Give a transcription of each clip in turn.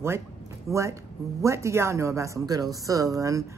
what, what, what do y'all know about some good old Southern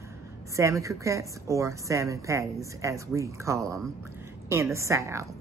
salmon croquettes or salmon patties, as we call them in the South?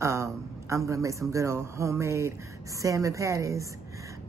Um, I'm gonna make some good old homemade salmon patties.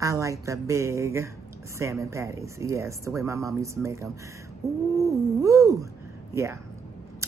I like the big salmon patties. Yes, the way my mom used to make them. Ooh. Yeah.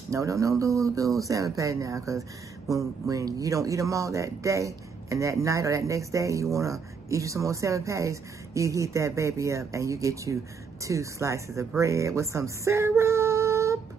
No, no, no, little, little salmon patty now, because when, when you don't eat them all that day, and that night or that next day, you wanna eat you some more salmon patties, you heat that baby up and you get you two slices of bread with some syrup.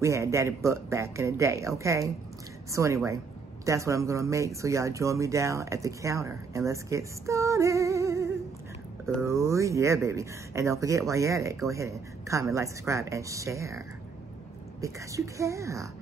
We had Daddy Buck back in the day, okay? So anyway, that's what I'm gonna make. So y'all join me down at the counter and let's get started. Oh yeah, baby. And don't forget while you're at it, go ahead and comment, like, subscribe, and share because you care.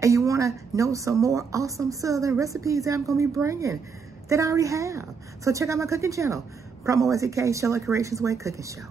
And you wanna know some more awesome Southern recipes that I'm gonna be bringing that I already have. So check out my cooking channel, Promo STK Sheila Creations Way Cooking Show.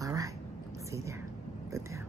All right, see you there. Look down.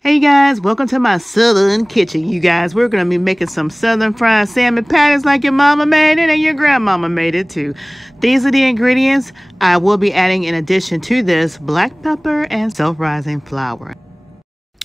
Hey guys, welcome to my southern kitchen. You guys, we're gonna be making some southern fried salmon patties like your mama made it and your grandmama made it too. These are the ingredients I will be adding in addition to this black pepper and self-rising flour.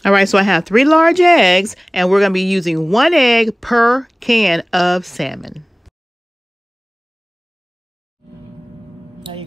All right, so I have three large eggs and we're gonna be using one egg per can of salmon.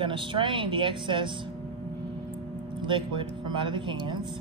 You're gonna strain the excess liquid from out of the cans.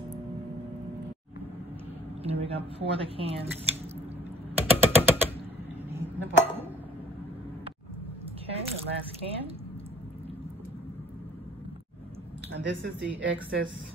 And then we're gonna pour the cans in the bowl. Okay, the last can. And this is the excess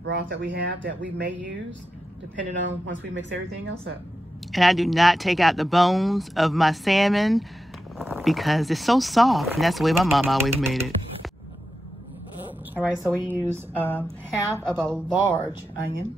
broth that we have that we may use depending on once we mix everything else up. And I do not take out the bones of my salmon because it's so soft and that's the way my mom always made it. All right, so we use uh, half of a large onion,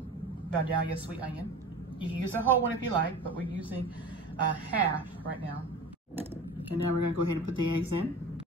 Vidalia sweet onion. You can use a whole one if you like, but we're using uh, half right now. And now we're gonna go ahead and put the eggs in.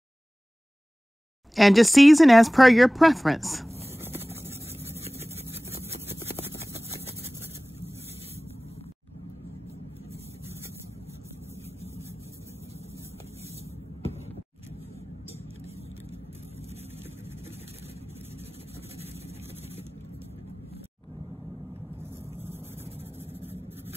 And just season as per your preference.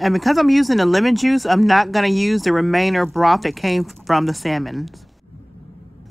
And because I'm using the lemon juice, I'm not going to use the remainder broth that came from the salmon.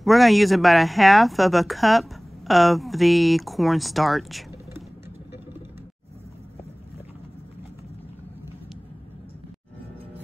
We're going to use about a half of a cup of the cornstarch.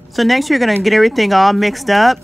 So next you're going to get everything all mixed up.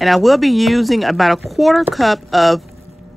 And I will be using about a quarter cup of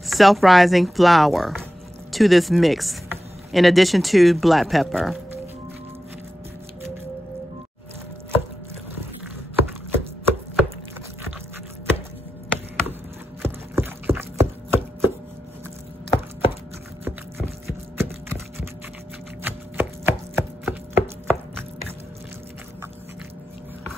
self-rising flour to this mix in addition to black pepper.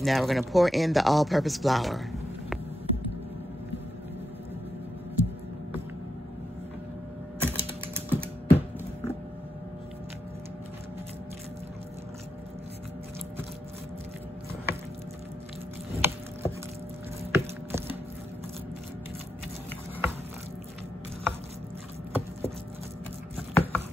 Now we're going to pour in the all-purpose flour.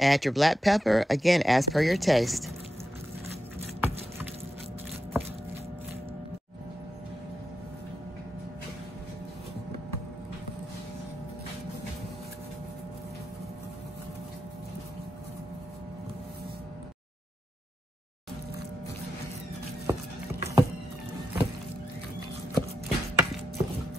Add your black pepper, again, as per your taste.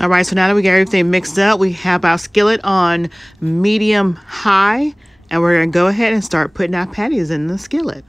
All right, so now that we got everything mixed up, we have our skillet on medium high, and we're gonna go ahead and start putting our patties in the skillet.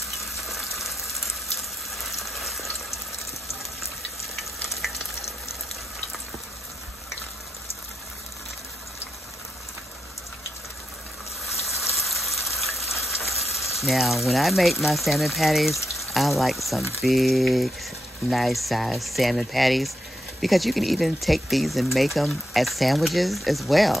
Now, when I make my salmon patties, I like some big, nice size salmon patties because you can even take these and make them as sandwiches as well.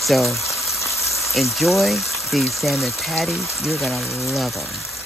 So enjoy these salmon patties. You're going to love them.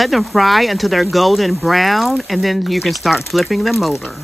Let them fry until they're golden brown and then you can start flipping them over.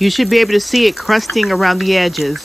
You should be able to see it crusting around the edges.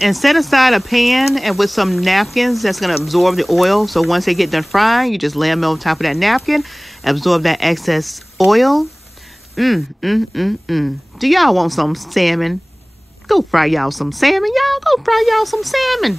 And set aside a pan and with some napkins that's going to absorb the oil. So once they get done frying, you just lay them on top of that napkin, absorb that excess oil. Mmm, mmm, mmm, mmm. Do y'all want some salmon? Go fry y'all some salmon. Y'all go fry y'all some salmon.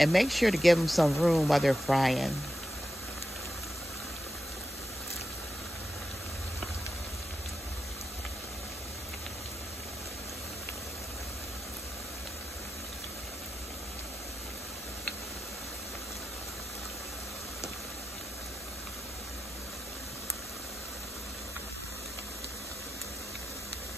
And make sure to give them some room while they're frying.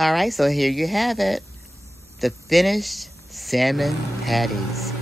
All right, so here you have it. The finished salmon patties.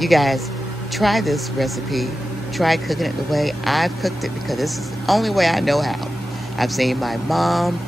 You guys, try this recipe. Try cooking it the way I've cooked it because this is the only way I know how. I've seen my mom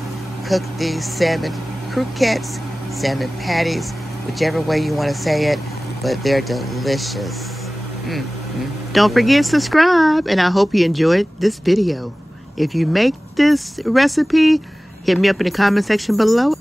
cook these salmon croquettes, salmon patties, whichever way you want to say it, but they're delicious. Mm, Don't forget to subscribe, and I hope you enjoyed this video. If you make this recipe, Hit me up in the comment section below.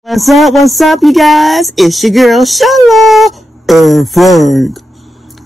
What's up, what's up, you guys? It's your girl, Sheila and Frank.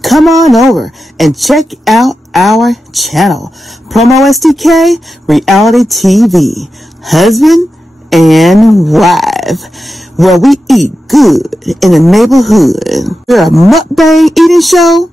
Come on over and check out our channel, Promo STK Reality TV, husband and wife, where we eat good in the neighborhood. We're a mukbang eating show,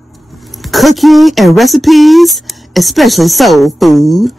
cooking and recipes, especially soul food,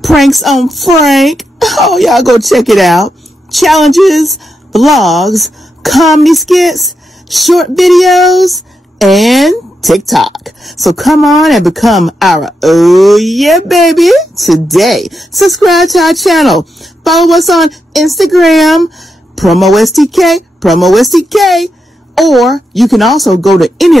pranks on Frank. Oh, y'all go check it out. Challenges, vlogs, comedy skits, short videos, and TikTok. So come on and become our Oh Yeah Baby today. Subscribe to our channel. Follow us on Instagram, Promo STK, Promo STK, or you can also go to any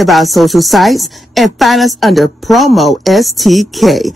of our social sites and find us under Promo STK.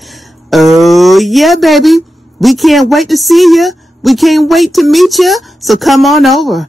Oh yeah, baby. We can't wait to see you. We can't wait to meet you. So come on over